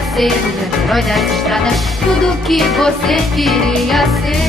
podia ser o herói das estradas, tudo que você queria ser.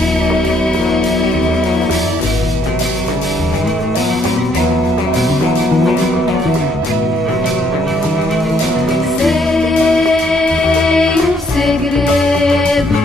Sei um segredo,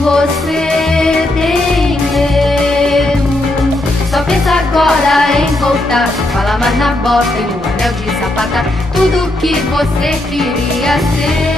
você Pensa agora em voltar, fala mais na bota e no anel de sapata, tudo que você queria ser.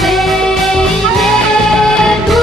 Sem medo.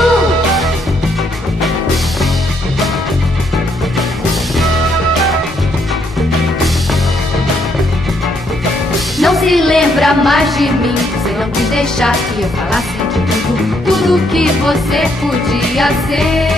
Não se lembra mais de mim, você não quis deixar que eu falasse de tudo, tudo que você podia ser.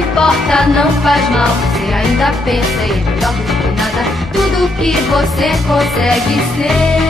Importa, não faz mal. Você ainda pensa e é melhor do que nada. Tudo que você consegue ser.